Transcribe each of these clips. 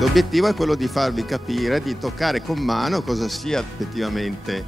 L'obiettivo è quello di farvi capire, di toccare con mano cosa sia effettivamente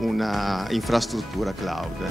una infrastruttura cloud.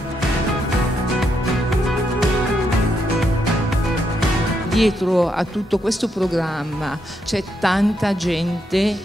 Dietro a tutto questo programma c'è tanta gente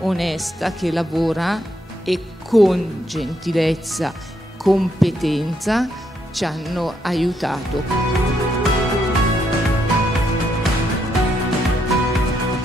onesta che lavora e con gentilezza, competenza ci hanno aiutato.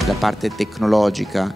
La parte tecnologica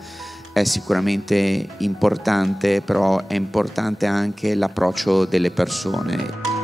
è sicuramente importante, però è importante anche l'approccio delle persone.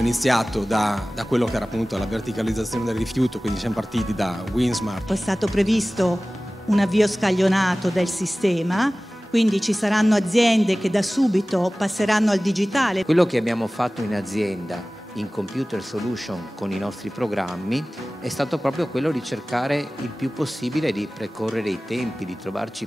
Abbiamo iniziato da, da, quello che era appunto la verticalizzazione del rifiuto, quindi siamo partiti da Winsmart. È stato previsto un avvio scaglionato del sistema, quindi ci saranno aziende che da subito passeranno al digitale. Quello che abbiamo fatto in azienda in computer solution con i nostri programmi è stato proprio quello di cercare il più possibile di precorrere i tempi, di trovarci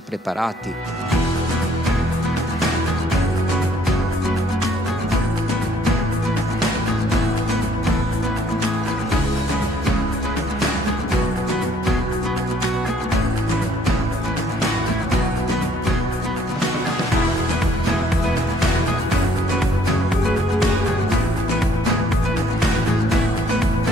preparati.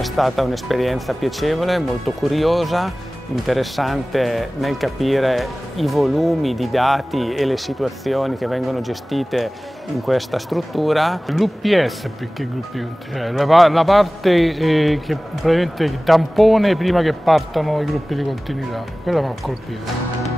È stata un'esperienza piacevole, molto curiosa, interessante nel capire i volumi di dati e le situazioni che vengono gestite in questa struttura. L'UPS più che gruppi, cioè la, la parte eh, che praticamente tampone prima che partano i gruppi di continuità, quella mi ha colpito.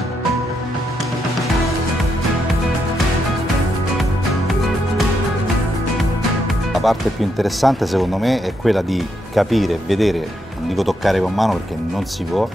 Parte più interessante secondo me è quella di capire, vedere, non dico toccare con mano perché non si può,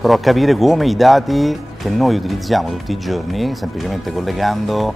però capire come i dati che noi utilizziamo tutti i giorni, semplicemente collegando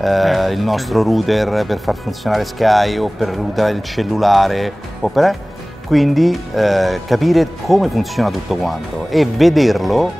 eh, eh il nostro router per far funzionare Sky o per routere il cellulare, o per, quindi eh, capire come funziona tutto quanto e vederlo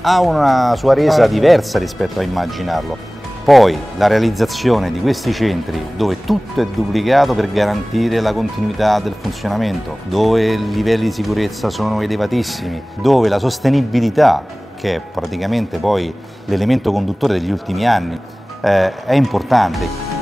ha una sua resa diversa rispetto a immaginarlo. Poi la realizzazione di questi centri dove tutto è duplicato per garantire la continuità del funzionamento, dove i livelli di sicurezza sono elevatissimi, dove la sostenibilità, che è praticamente poi l'elemento conduttore degli ultimi anni, eh, è importante.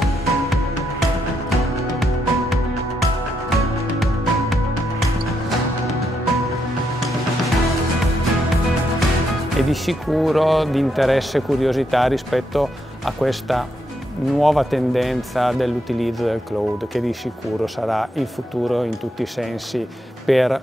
E di sicuro di interesse e curiosità rispetto a questa nuova tendenza dell'utilizzo del cloud che di sicuro sarà il futuro in tutti i sensi per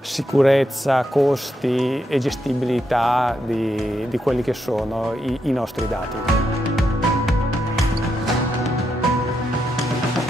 sicurezza, costi e gestibilità di, di quelli che sono i, i, nostri dati.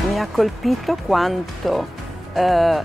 Mi ha colpito quanto, eh,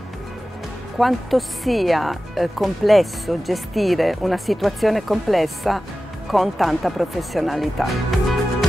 quanto sia eh, complesso gestire una situazione complessa con tanta professionalità.